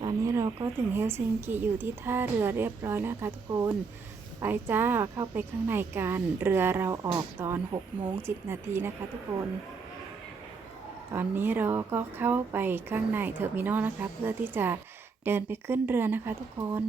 ตอนนี้เราก็ถึงเฮลซิงกิอยู่ที่ท่าเรือเรียบร้อยแล้วค่ะทุกคน ไปจ้าเข้าไปข้างในกัน เรือเราออกตอน6โมง10 นาทีนะคะทุกคน ตอนนี้เราก็เข้าไปข้างในเทอร์มินอลนะคะ เพื่อที่จะเดินไปขึ้นเรือนะคะทุกคน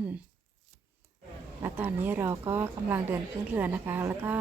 และตอนนี้เราก็กำลังเดินขึ้นเรือนะคะ แล้วก็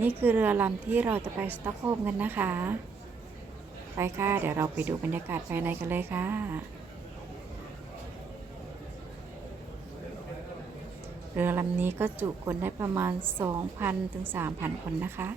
นี่คือเรือลำที่เราจะไปสต็อกโฮล์มกันนะคะ ไปค่ะ เดี๋ยวเราไปดูบรรยากาศภายในกันเลยค่ะ เรือลำนี้ก็จุคนได้ประมาณ 2,000 ถึง 3,000 คนนะคะ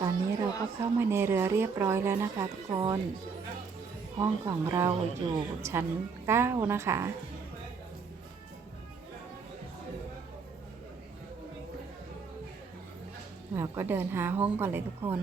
ตอนนี้เราก็เข้ามาในเรือเรียบร้อยแล้วนะคะทุกคน ห้องของเราอยู่ชั้น 9 นะคะเราก็เดินหาห้องก่อนเลยทุกคน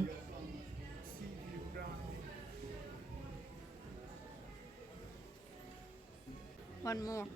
One more.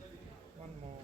One more.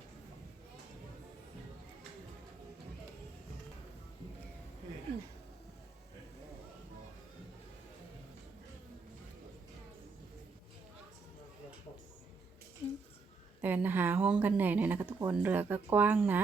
เดินหาห้องกันเหนื่อยหน่อยนะคะทุกคนเรือก็กว้างนะ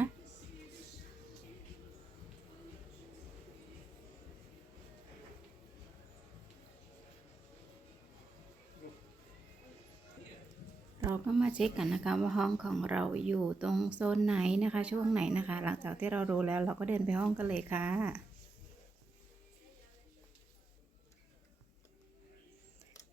เราก็มาเช็คกันนะคะว่าห้องของเราอยู่ตรงโซนไหนนะคะ ช่วงไหนนะคะ หลังจากที่เรารู้แล้วเราก็เดินไปห้องกันเลยค่ะ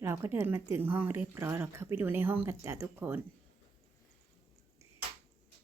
เราก็เดินมาถึงห้องเรียบร้อยเราเข้าไปดูในห้องกันจ้ะทุกคน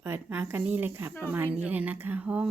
เปิดมากันนี่เลยค่ะ ประมาณนี้เลยนะคะ ห้อง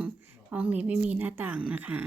ห้องนี้ไม่มีหน้าต่างนะคะ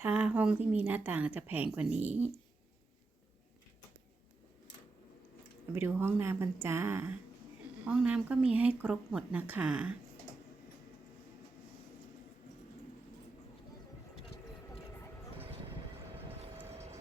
ถ้าห้องที่มีหน้าต่างจะแพงกว่านี้เรา ไปดูห้องน้ำกันจ้า ห้องน้ำก็มีให้ครบหมดนะคะ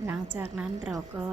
หลังจากนั้นเราก็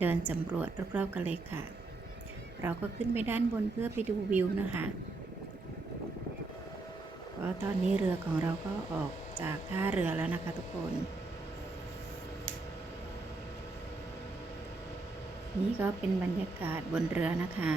เดินสำรวจรอบๆกันเลยค่ะ เราก็ขึ้นไปด้านบนเพื่อไปดูวิวนะคะเพราะตอนนี้เรือของเราก็ออกจากท่าเรือแล้วนะคะทุกคน นี่ก็เป็นบรรยากาศบนเรือนะคะ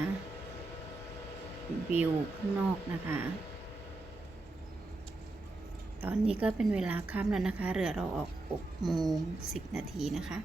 วิวข้างนอกนะคะ ตอนนี้ก็เป็นเวลาค่ำแล้วนะคะ เรือเราออก6โมง10 นาทีนะคะ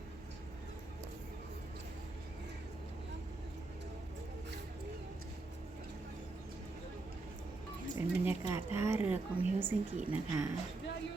เป็นบรรยากาศท่าเรือของเฮลซิงกินะคะ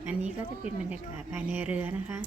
อันนี้ก็จะเป็นบรรยากาศภายในเรือนะคะ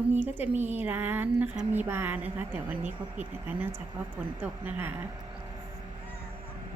รงนี้ก็จะมีร้านนะคะ มีบาร์นะคะ แต่วันนี้เขาปิดนะคะ เนื่องจากว่าฝนตกนะคะ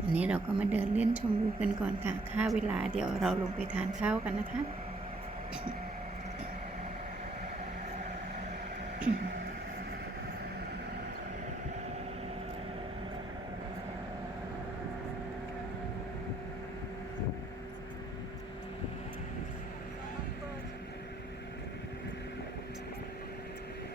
อันนี้เราก็มาเดินเล่นชมวิวกันก่อนค่ะ ค่าเวลาเดี๋ยวเราลงไปทานข้าวกันนะคะ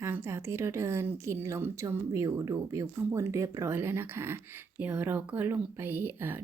หลังจากที่เราเดินกินลมชมวิวดูวิวข้างบนเรียบร้อยแล้วนะคะ เดี๋ยวเราก็ลงไป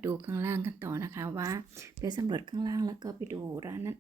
ดูข้างล่างกันต่อนะคะ ว่าไปสำรวจข้างล่างแล้วก็ไปดูร้านนั้น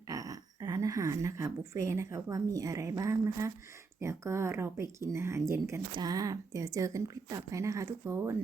ร้านอาหารนะคะบุฟเฟ่ต์นะคะว่ามีอะไรบ้างนะคะ เดี๋ยวก็เราไปกินอาหารเย็นกันจ้า เดี๋ยวเจอกันคลิปต่อไปนะคะทุกคน